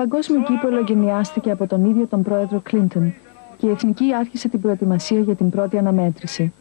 παγκόσμιο κύπελο γενιάστηκε από τον ίδιο τον πρόεδρο Κλίντον και η Εθνική άρχισε την προετοιμασία για την πρώτη αναμέτρηση.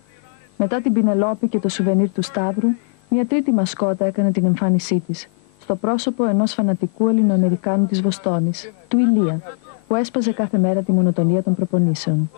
Μετά την Πινελόπη και το σουβενίρ του Σταύρου, μια τρίτη μασκότα έκανε την εμφάνισή της, στο πρόσωπο ενός φανατικού Ελληνοαμερικάνου της Βοστόνης, του Ηλία, που έσπαζε κάθε μέρα τη μονοτονία των προπονήσεων.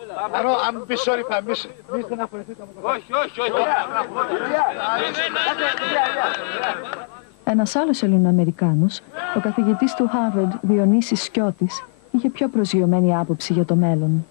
Ένας άλλος Ελληνοαμερικάνος, ο καθηγητής του Harvard Διονύσης Σκιώτης, είχε πιο προσγειωμένη άποψη για το μέλλον.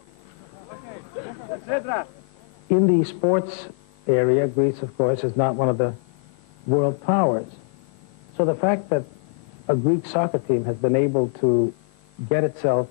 In the sports area, Greece, of course, is not one of the world powers. So the fact that a Greek soccer team has been able to get itself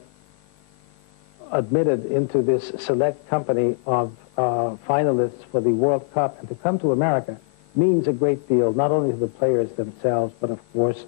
admitted into this select company of uh, finalists for the World Cup and to come to America means a great deal, not only to the players themselves, but of course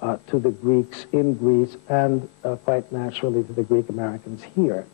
uh, to the Greeks in Greece and uh, quite naturally to the Greek Americans here.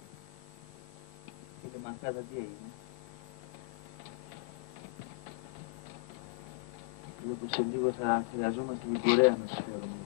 Βλέπω σε λίγο θα χρειαζόμαστε την Κορέα να σας φέρουμε.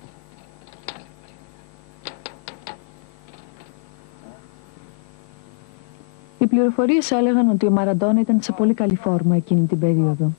Οι πληροφορίες έλεγαν ότι ο Μαραντόνα ήταν σε πολύ καλή φόρμα εκείνη την περίοδο.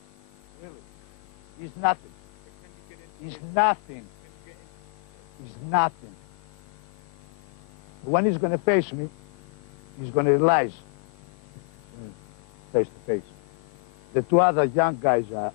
He's nothing. He's nothing. He's nothing. When he's going to face me, he's going to realize mm, face to face. The two other young guys are,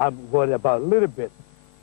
I'm worried about a little bit,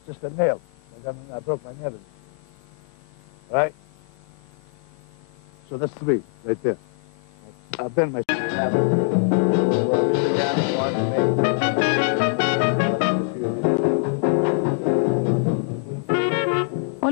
just a nail. I, I broke my nail. Right? So that's three right there. I've been my.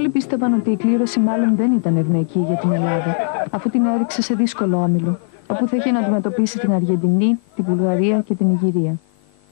Όλοι πίστευαν ότι η κλήρωση μάλλον δεν ήταν ευνοϊκή για την Ελλάδα, αφού την έριξε σε δύσκολο όμιλο, όπου θα είχε να αντιμετωπίσει την Αργεντινή, την Βουλγαρία και την Ιγυρία.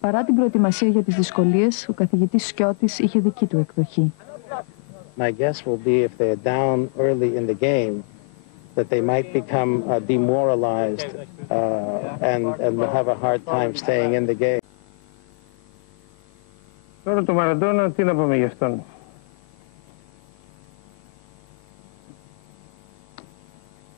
Παρά την προετοιμασία για τις δυσκολίες, ο καθηγητής Σκιώτης είχε δική του εκδοχή. My guess will be if they're down early in the game, that they might become uh, demoralized uh, and, and have a hard time staying in the game. Τώρα το Μαραντόνα, τι να πούμε γι' αυτόν;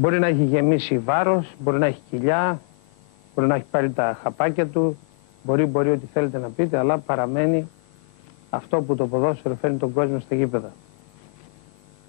Μπορεί να έχει γεμίσει βάρος, μπορεί να έχει κοιλιά, μπορεί να έχει πάρει τα χαπάκια του, μπορεί, μπορεί ό,τι θέλετε να πείτε, αλλά παραμένει αυτό που το ποδόσφαιρο φέρνει τον κόσμο στα γήπεδα.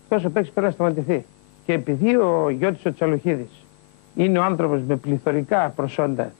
Τόσο παίξει πρέπει να σταματηθεί. Και επειδή ο Γιώτης ο Τσαλοχίδης είναι ο άνθρωπος με πληθωρικά προσόντα,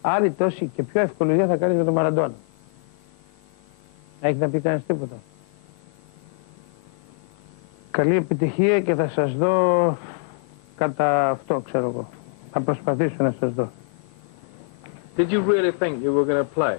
άλλη τόση και πιο ευκολία θα κάνει με τον Μαραντόνα. Έχει να πει κανένας τίποτα. Καλή επιτυχία και θα σας δω κατά αυτό, ξέρω εγώ. Θα προσπαθήσω να σας δω. Did you really think you were going to play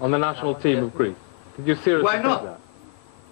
on the national team of Greece? Did you seriously Why think not? that?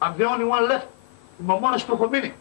I'm the only one left. Είμαι ο μόνος που έχω μείνει.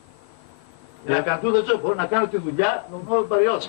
Yeah. I can do the job. Μπορώ να κάνω τη δουλειά, no nobody else.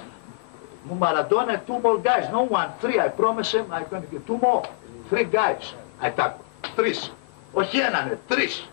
Μου Maradona, two more guys, no one, three. I promise him, I can get two more. Three guys. I tackle. Τρεις. Όχι έναν, τρεις.